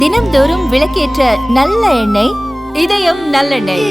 தினம்தோறும் விளக்கேற்ற நல்ல எண்ணெய் இதயம் நல்லெண்ணெய்.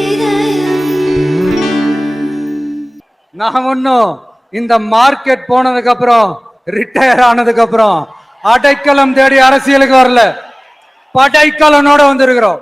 நான் ஒன்றும் இந்த மார்க்கெட் போனதுக்கு அப்புறம் ரிட்டையர் ஆனதுக்கு அப்புறம் அடைக்கலம் தேடி அரசியலுக்கு வரல. படைக்கலனோட வந்திருக்கிறோம்.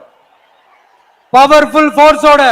பவர்ஃபுல் ஃபோர்ஸோட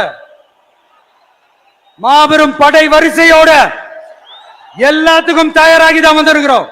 மாபெரும் படை வரிசையோட எல்லாத்துக்கும் தயாராகி தான் வந்திருக்கிறோம்.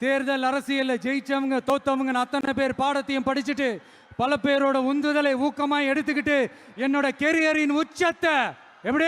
தேர்தல் அரசியலில் ஜெயிச்சவங்க தோத்தவங்க அத்தனை பேர் பாடத்தையும் படிச்சுட்டு பல பேரோட உந்துதலை ஊக்கமா எடுத்துக்கிட்டு என்னோட கெரியரின் உச்சத்தை எப்படி?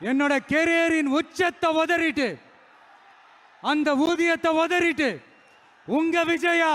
என்னோட கெரியரின் உச்சத்தை உதறிட்டு அந்த ஊதியத்தை உதறிட்டு உங்க விஜயா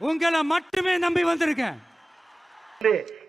உங்களை மட்டுமே நம்பி வந்திருக்கேன்.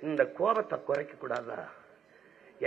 இந்த கோபத்தை குறைக்க கூடாதா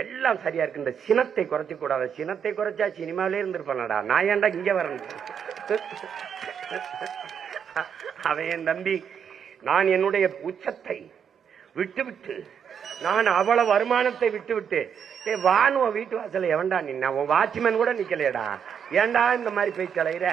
எல்லாம் சரியா இருக்கு. இந்த சினத்தை குறைக்க கூடாது சினத்தை குறைச்சா சினிமாவிலே இருந்திருப்பானடா. நான் ஏன்டா இங்க வரேன்? அவன் என் தம்பி நான் என்னுடைய உச்சத்தை விட்டுவிட்டு நான் அவ்வளவு வருமானத்தை விட்டுவிட்டு ஏ வானுவ வீட்டு வாசல எவன்டா நின்னா? உன் வாட்ச்மேன் கூட நிக்கலையடா. ஏன்டா இந்த மாதிரி போய் கலையிற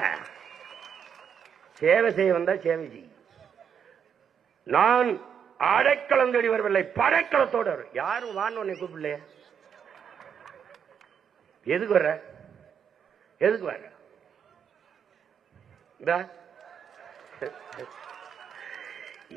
சேவை செய்ய வந்தா சேவை செய். நான் அடைக்கலம் தேடி வரவில்லை படைக்கலத்தோட யாரும் வான்னு உன்னை கூப்பிடலையே? எதுக்கு வர்ற? எதுக்கு வர்ற?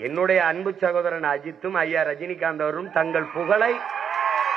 என்னுடைய அன்பு சகோதரன் அஜித்தும் ஐயா ரஜினிகாந்த் அவரும் தங்கள் புகழை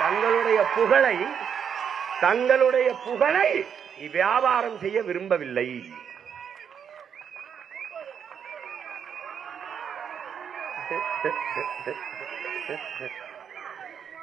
தங்களுடைய புகழை தங்களுடைய புகழை வியாபாரம் செய்ய விரும்பவில்லை.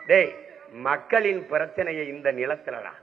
டேய் மக்களின் பிரச்சனையை இந்த நிலத்துலடா.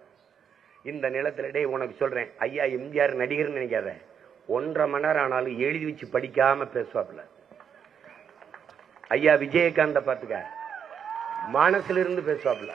இந்த நிலத்துல டே உனக்கு சொல்றேன். ஐயா எம்ஜிஆர் நடிகர்னு நினைக்காத. ஒன்றரை மணி நேரம் ஆனாலும் எழுதி வச்சு படிக்காம பேசுவாப்புல. ஐயா விஜயகாந்த பார்த்துக்க. மனசுல இருந்து பேசுவாப்புல.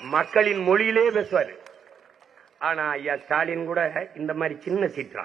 மக்களின் மொழியிலே பேசுவாரு. ஆனா ஐயா ஸ்டாலின் கூட இந்த மாதிரி சின்ன சீற்றா.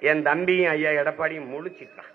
என் தம்பியும் ஐயா எடப்பாடியும் முழிச்சிட்டான்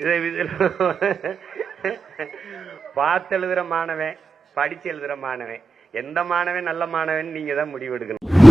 இதை இதில் பார்த்து எழுதுற மாணவன் படிச்சு எழுதுற மாணவன். எந்த மாணவன் நல்ல மாணவன் நீங்க தான் முடிவெடுக்கணும்.